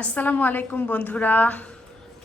আসসালামু আলাইকুম বন্ধুরা।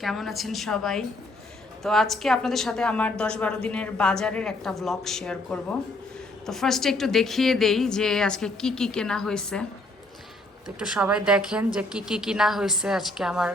কেমন আছেন সবাই? তো আজকে আপনাদের সাথে আমার দশ বারো দিনের বাজারের একটা ব্লগ শেয়ার করব। তো ফার্স্টে একটু দেখিয়ে দেই যে আজকে কি কি কেনা হয়েছে। তো একটু সবাই দেখেন যে কি কি কেনা হয়েছে আজকে আমার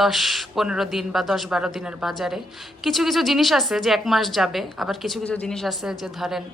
দশ পনেরো দিন বা দশ বারো দিনের বাজারে। কিছু কিছু জিনিস আছে যে এক মাস যাবে, আবার কিছু কিছু জিনিস আছে যে ধরেন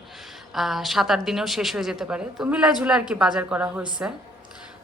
সাত আট দিনেও শেষ হয়ে যেতে পারে। তো মিলাই ঝুলে আর কি বাজার করা হয়েছে।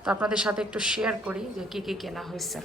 তো আপনাদের সাথে একটু শেয়ার করি যে কি কি কেনা হয়েছে।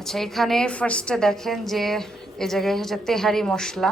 আচ্ছা এখানে ফার্স্টে দেখেন যে এই জায়গায় হচ্ছে তেহারি মশলা।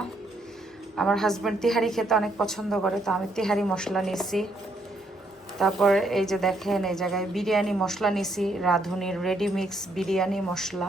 আমার হাজব্যান্ড তেহারি খেতে অনেক পছন্দ করে, তো আমি তেহারি মশলা নিয়েছি তারপর এই যে দেখেন, এই জায়গায় বিরিয়ানি মশলা নিয়েছি রাঁধুনির রেডিমিক্স বিরিয়ানি মশলা।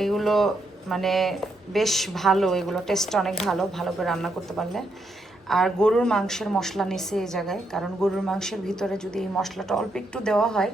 এইগুলো মানে বেশ ভালো, এগুলো টেস্টটা অনেক ভালো ভালো করে রান্না করতে পারলে। আর গরুর মাংসের মশলা নিছি এই জায়গায়, কারণ গরুর মাংসের ভিতরে যদি এই মশলাটা অল্প একটু দেওয়া হয়,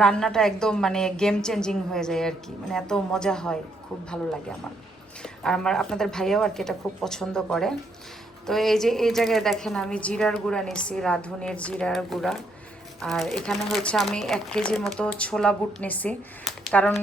রান্নাটা একদম মানে গেম চেঞ্জিং হয়ে যায় আর কি। মানে এত মজা হয়, খুব ভালো লাগে আমার। আর আমার, আপনাদের ভাইয়াও আর কি এটা খুব পছন্দ করে। তো এই যে, এই জায়গায় দেখেন আমি জিরার গুঁড়া নিছি, রাঁধুনির জিরার গুঁড়া। আর এখানে হচ্ছে আমি এক কেজির মতো ছোলা বুট নিছি। কারণ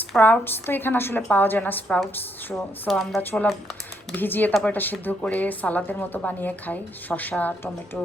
স্প্রাউটস তো এখানে আসলে পাওয়া যায় না, স্প্রাউটস সো আমরা ছোলা ভিজিয়ে তারপর এটা সিদ্ধ করে সালাদের মতো বানিয়ে খাই। শসা, টমেটো,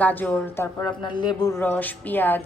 গাজর, তারপর আপনার লেবুর রস, পেঁয়াজ,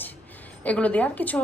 এগুলো দিয়ে আর কিছু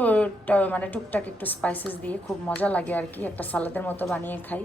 মানে টুকটাক একটু স্পাইসেস দিয়ে খুব মজা লাগে আর কি। একটা সালাদের মতো বানিয়ে খাই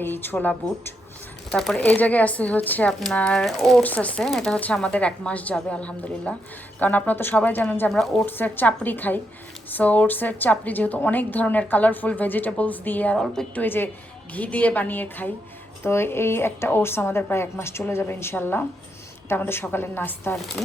এই ছোলা বুট। তারপরে এই জায়গায় আছে হচ্ছে আপনার ওটস আছে, এটা হচ্ছে আমাদের এক মাস যাবে আলহামদুলিল্লাহ। কারণ আপনারা তো সবাই জানেন যে আমরা ওটসের চাপড়ি খাই। সো ওটসের চাপড়ি যেহেতু অনেক ধরনের কালারফুল ভেজিটেবলস দিয়ে আর অল্প একটু এই যে ঘি দিয়ে বানিয়ে খাই। তো এই একটা ওটস আমাদের প্রায় এক মাস চলে যাবে ইনশাল্লাহ এটা আমাদের সকালের নাস্তা আর কি।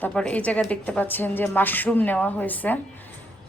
তারপর এই জায়গায় দেখতে পাচ্ছেন যে মাশরুম নেওয়া হয়েছে।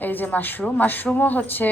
এই যে মাশরুম, মাশরুমও হচ্ছে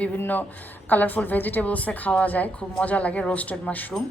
বিভিন্ন কালারফুল ভেজিটেবলসে খাওয়া যায়, খুব মজা লাগে রোস্টেড মাশরুম।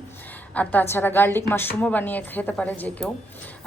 আর তাছাড়া গার্লিক মাশরুমও বানিয়ে খেতে পারে যে কেউ।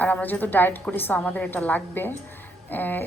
আর আমরা যেহেতু ডায়েট করি সো আমাদের এটা লাগবে।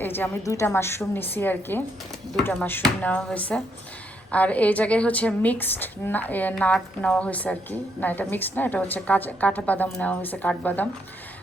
এই যে আমি দুইটা মাশরুম নিছি আর কি। দুইটা মাশরুম নেওয়া হয়েছে। আর এই জায়গায় হচ্ছে মিক্সড নাট নেওয়া হয়েছে আর কি। না, এটা মিক্সড না, এটা হচ্ছে কাঁচ কাঠবাদাম নেওয়া হয়েছে, কাঠবাদাম।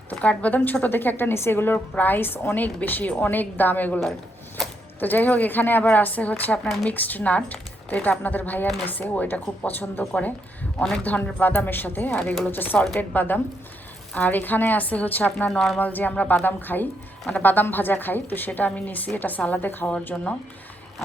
তো কাঠবাদাম ছোট দেখে একটা নিচে এগুলোর প্রাইস অনেক বেশি, অনেক দাম এগুলোর। তো যাই হোক, এখানে আবার আছে হচ্ছে আপনার মিক্সড নাট। তো এটা আপনাদের ভাইয়া নিছে, ও এটা খুব পছন্দ করে। অনেক ধরনের বাদামের সাথে, আর এগুলো হচ্ছে সল্টেড বাদাম। আর এখানে আছে হচ্ছে আপনার নর্মাল যে আমরা বাদাম খাই মানে বাদাম ভাজা খাই, তো সেটা আমি নিছি, এটা সালাদে খাওয়ার জন্য।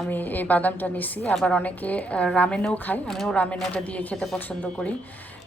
আমি এই বাদামটা নিছি। আবার অনেকে রামেনেও খায়। আমিও রামেনেটা দিয়ে খেতে পছন্দ করি।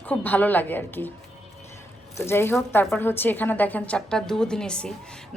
খুব ভালো লাগে আর কি। তো যাই হোক, তারপর হচ্ছে এখানে দেখেন চারটা দুধ নিছি।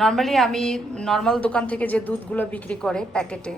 নর্মালি আমি নর্মাল দোকান থেকে যে দুধগুলো বিক্রি করে প্যাকেটে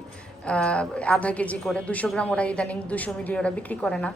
আধা কেজি করে, দুশো গ্রাম ওরা ইদানিং দুশো মিলি ওরা বিক্রি করে না।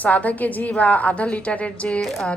সো আধা কেজি বা আধা লিটারের যে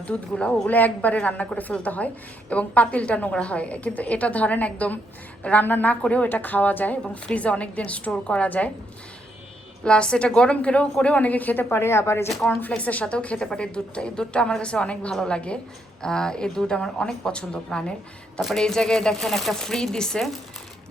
দুধগুলো, ওগুলো একবারে রান্না করে ফেলতে হয় এবং পাতিলটা নোংরা হয়। কিন্তু এটা ধরেন একদম রান্না না করেও এটা খাওয়া যায় এবং ফ্রিজে অনেক দিন স্টোর করা যায়। প্লাস এটা গরম করেও করেও অনেকে খেতে পারে, আবার এই যে কর্নফ্লেক্সের সাথেও খেতে পারে এই দুধটা। এই দুধটা আমার কাছে অনেক ভালো লাগে। এই দুধ আমার অনেক পছন্দ প্রাণের। তারপরে এই জায়গায় দেখেন একটা ফ্রি দিছে।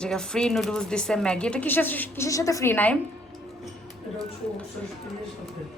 যেটা ফ্রি নুডলস দিছে ম্যাগি। এটা কিসের কিসের সাথে ফ্রি নাইম?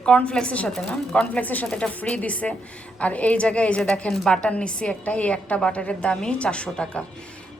কর্নফ্লেক্সের সাথে না? কর্নফ্লেক্সের সাথে এটা ফ্রি দিছে। আর এই জায়গায় এই যে দেখেন বাটার নিছি একটা। এই একটা বাটারের দামই চারশো টাকা।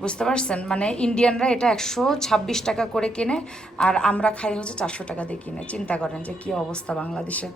বুঝতে পারছেন? মানে ইন্ডিয়ানরা এটা একশো ছাব্বিশ টাকা করে কেনে আর আমরা খাই হচ্ছে চারশো টাকা দিয়ে কিনে। চিন্তা করেন যে কি অবস্থা বাংলাদেশে।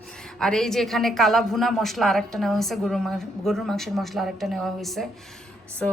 আর এই যে এখানে কালা ভুনা মশলা আরেকটা নেওয়া হয়েছে, গরুর মাংস গরুর মাংসের মশলা আরেকটা নেওয়া হয়েছে। সো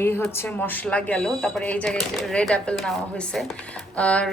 এই হচ্ছে মশলা গেল। তারপরে এই জায়গায় রেড অ্যাপেল নেওয়া হয়েছে।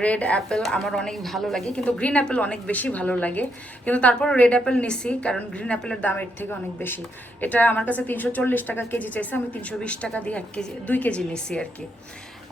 রেড অ্যাপেল আমার অনেক ভালো লাগে, কিন্তু গ্রিন অ্যাপেল অনেক বেশি ভালো লাগে। কিন্তু তারপর রেড অ্যাপেল নিছি, কারণ গ্রিন অ্যাপেলের দাম এর থেকে অনেক বেশি। এটা আমার কাছে তিনশো চল্লিশ টাকা কেজি চাইছে, আমি তিনশো বিশ টাকা দিয়ে এক কেজি, দুই কেজি নিছি আর কি।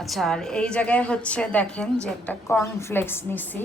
আচ্ছা আর এই জায়গায় হচ্ছে দেখেন যে একটা কর্নফ্লেক্স নিছি।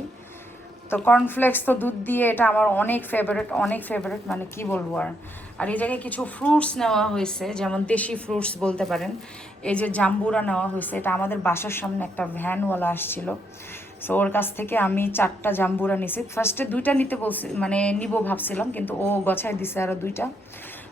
তো কর্নফ্লেক্স তো দুধ দিয়ে এটা আমার অনেক ফেভারেট অনেক ফেভারিট মানে কি বলব আর? আর এই জায়গায় কিছু ফ্রুটস নেওয়া হয়েছে, যেমন দেশি ফ্রুটস বলতে পারেন। এই যে জাম্বুরা নেওয়া হয়েছে, এটা আমাদের বাসার সামনে একটা ভ্যানওয়ালা আসছিল। সো ওর কাছ থেকে আমি চারটা জাম্বুরা নিছি। ফার্স্টে দুইটা নিতে বলছি মানে নিব ভাবছিলাম, কিন্তু ও গছায় দিছে আরও দুইটা।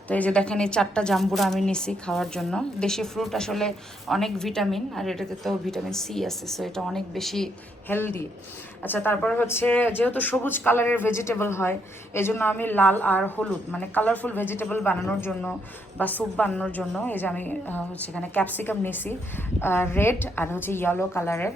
তো এই যে দেখেন, এই চারটা জাম্বুরা আমি নিছি খাওয়ার জন্য। দেশি ফ্রুট আসলে অনেক ভিটামিন আর এটাতে তো ভিটামিন সি আছে সো এটা অনেক বেশি হেলদি আচ্ছা তারপর হচ্ছে যেহেতু সবুজ কালারের ভেজিটেবল হয় এই জন্য আমি লাল আর হলুদ মানে কালারফুল ভেজিটেবল বানানোর জন্য বা স্যুপ বানানোর জন্য, এই যে আমি হচ্ছে এখানে ক্যাপসিকাম নিছি রেড আর হচ্ছে ইয়েলো কালারের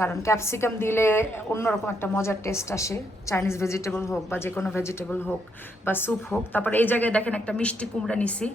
কারণ ক্যাপসিকাম দিলে অন্যরকম একটা মজার টেস্ট আসে। চাইনিজ ভেজিটেবল হোক বা যে কোনো ভেজিটেবল হোক বা স্যুপ হোক। তারপর এই জায়গায় দেখেন একটা মিষ্টি কুমড়া নিছি।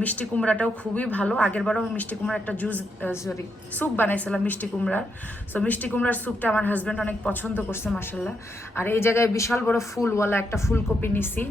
মিষ্টি কুমড়াটাও খুবই ভালো। আগের বারও আমি মিষ্টি কুমড়ার একটা জুস সরি স্যুপ বানাইছিলাম মিষ্টি কুমড়ার সো মিষ্টি কুমড়ার স্যুপটা আমার হাজব্যান্ড অনেক পছন্দ করছে মাসাল্লাহ আর এই জায়গায় বিশাল বড় ফুলওয়ালা একটা ফুলকপি নিছি।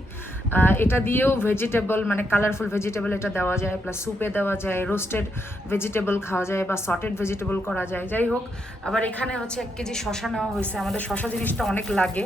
এটা দিয়েও ভেজিটেবল মানে কালারফুল ভেজিটেবল এটা দেওয়া যায়। প্লাস স্যুপে দেওয়া যায় রোস্টেড ভেজিটেবল খাওয়া যায় বা সটেড ভেজিটেবল করা যায়। যাই হোক, আবার এখানে হচ্ছে এক কেজি শশা নেওয়া হয়েছে। আমাদের শশা জিনিসটা অনেক লাগে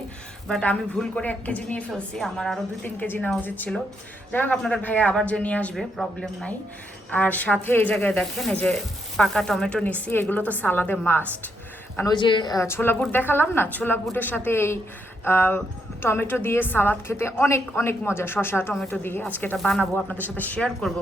বাট আমি ভুল করে এক কেজি নিয়ে ফেলছি। আমার আরও দুই, তিন কেজি নেওয়া উচিত ছিল। যাই হোক, আপনাদের ভাইয়া আবার যে নিয়ে আসবে প্রবলেম নাই। আর সাথে এই জায়গায় দেখেন, এই যে পাকা টমেটো নিছি, এগুলো তো সালাদে মাস্ট কারণ ওই যে ছোলা বুট দেখালাম না? ছোলা বুটের সাথে এই টমেটো দিয়ে সালাদ খেতে অনেক অনেক মজা। শশা টমেটো দিয়ে। আজকে এটা বানাবো, আপনাদের সাথে শেয়ার করব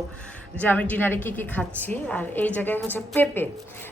যে আমি ডিনারে কি কি খাচ্ছি। আর এই জায়গায় হচ্ছে পেঁপে।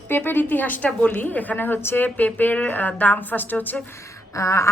পেঁপের ইতিহাসটা বলি। এখানে হচ্ছে পেঁপের দাম ফার্স্টে হচ্ছে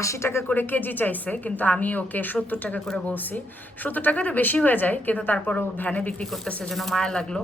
আশি টাকা করে কেজি চাইছে, কিন্তু আমি ওকে সত্তর টাকা করে বলছি। সত্তর টাকাটা বেশি হয়ে যায়, কিন্তু তারপরও ভ্যানে বিক্রি করতেছে, যেন মায়া লাগল।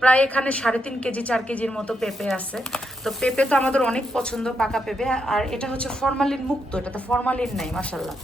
প্রায় এখানে সাড়ে তিন কেজি, চার কেজির মতো পেঁপে আছে। তো পেঁপে তো আমাদের অনেক পছন্দ, পাকা পেঁপে। আর এটা হচ্ছে ফরমালিন মুক্ত, এটা তো ফরমালিন নাই মাসাল্লাহ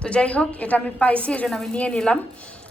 তো যাই হোক, এটা আমি পাইছি, এই জন্য আমি নিয়ে নিলাম।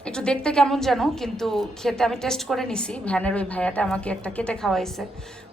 একটু দেখতে কেমন যেন, কিন্তু খেতে আমি টেস্ট করে নিছি। ভ্যানের ওই ভাইয়াটা আমাকে একটা কেটে খাওয়াইছে।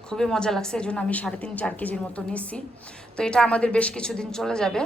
খুবই মজা লাগছে, এই জন্য আমি সাড়ে তিন, চার কেজির মতো নিছি তো এটা আমাদের বেশ কিছুদিন চলে যাবে।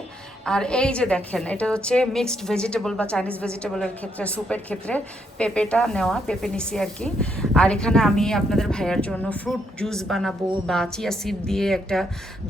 আর এই যে দেখেন, এটা হচ্ছে মিক্সড ভেজিটেবল বা চাইনিজ ভেজিটেবলের ক্ষেত্রে, স্যুপের ক্ষেত্রে পেঁপেটা নেওয়া, পেঁপে নিছি আর কি। আর এখানে আমি আপনাদের ভাইয়ার জন্য ফ্রুট জুস বানাবো বা চিয়া সিড দিয়ে একটা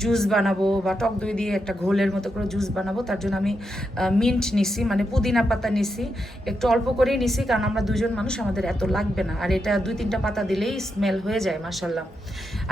জুস বানাবো বা টক দই দিয়ে একটা ঘোলের মতো করে জুস বানাবো। তার জন্য আমি মিন্ট নিছি মানে পুদিনা পাতা নিছি। একটু অল্প করেই নিছি, কারণ আমরা দুজন মানুষ, আমাদের এত লাগবে না। আর এটা দুই, তিনটা পাতা দিলেই স্মেল হয়ে যায় মাসাল্লাহ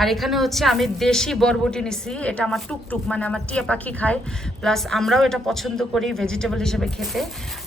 আর এখানে হচ্ছে আমি দেশি বরবটি নিছি, এটা আমার টুকটুক মানে আমার টিয়া পাখি খায় প্লাস আমরাও এটা পছন্দ করি ভেজিটেবল হিসেবে খেতে।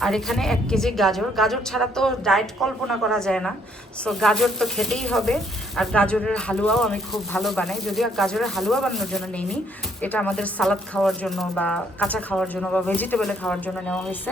আর এখানে এক কেজি গাজর গাজর ছাড়া তো ডায়েট কল্পনা করা যায় না সো গাজর তো খেতেই হবে। আর গাজরের হালুয়াও আমি খুব ভালো বানাই, যদিও গাজরের হালুয়া বানানোর জন্য নেইনি, এটা আমাদের সালাদ খাওয়ার জন্য বা কাঁচা খাওয়ার জন্য বা ভেজিটেবলে খাওয়ার জন্য নেওয়া হয়েছে।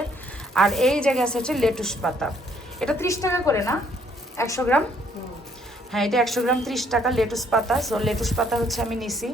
আর এই জায়গায় আছে হচ্ছে লেটুস পাতা, এটা ত্রিশ টাকা করে না? একশো গ্রাম? হ্যাঁ এটা একশো গ্রাম ত্রিশ টাকা লেটুস পাতা। সো লেটুস পাতা হচ্ছে আমি নিছি।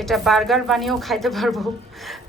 এটা বার্গার বানিয়েও খাইতে পারব।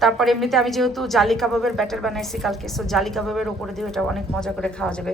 তারপর এমনিতে আমি যেহেতু জালি কাবাবের ব্যাটার বানাইছি কালকে সো জালি কাবাবের ওপরে দিয়ে এটা অনেক মজা করে খাওয়া যাবে।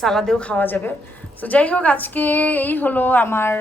সালাদেও খাওয়া যাবে। সো যাই হোক, আজকে এই হলো আমার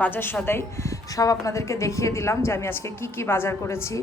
বাজার সদাই। সব আপনাদেরকে দেখিয়ে দিলাম যে আমি আজকে কি কি বাজার করেছি।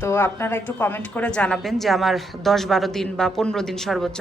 তো আপনারা একটু কমেন্ট করে জানাবেন যে আমার দশ বারো দিন বা পনেরো দিন সর্বোচ্চ।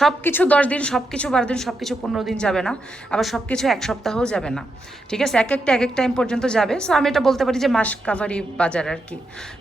সব কিছু দশ দিন সব কিছু বারো দিন সব কিছু পনেরো দিন যাবে না। আবার সব কিছু এক সপ্তাহও যাবে না। ঠিক আছে? এক একটা, এক এক টাইম পর্যন্ত যাবে। সো আমি এটা বলতে পারি যে মাস কাভারি বাজার আর কি।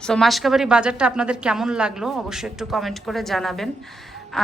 সো মাস কাভারি বাজারটা আপনাদের কেমন লাগল অবশ্যই একটু কমেন্ট করে জানাবেন।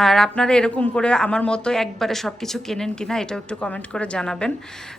আর আপনারা এরকম করে আমার মতো একবারে সব কিছু কেনেন কি না এটাও একটু কমেন্ট করে জানাবেন।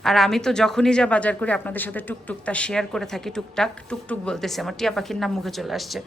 আর আমি তো যখনই যা বাজার করি, আপনাদের সাথে টুকটুক তা শেয়ার করে থাকি, টুকটাক, টুকটুক বলতেছি। আমার টিয়া পাখির নাম মুখে চলে আসছে।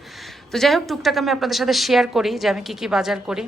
তো যাই হোক, টুকটাক আমি আপনাদের সাথে শেয়ার করি যে আমি কি কি বাজার করি।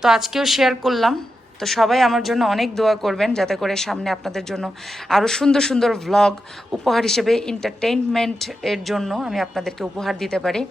তো আজকেও শেয়ার করলাম। তো সবাই আমার জন্য অনেক দোয়া করবেন যাতে করে সামনে আপনাদের জন্য আরও সুন্দর সুন্দর ভ্লগ উপহার হিসেবে এন্টারটেইনমেন্ট এর জন্য আমি আপনাদেরকে উপহার দিতে পারি।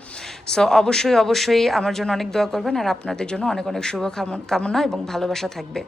সো অবশ্যই অবশ্যই আমার জন্য অনেক দোয়া করবেন আর আপনাদের জন্য অনেক অনেক শুভ কামন- এবং ভালোবাসা থাকবে।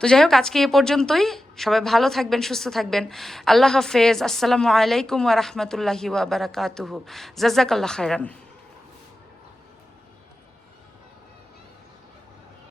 তো যাই হোক, আজকে এ পর্যন্তই। সবাই ভালো থাকবেন, সুস্থ থাকবেন। আল্লাহ হাফেজ। আসসালামু আলাইকুম ওয়া রাহমাতুল্লাহি ওয়া বারাকাতুহু। জাজাকাল্লাহ খাইরান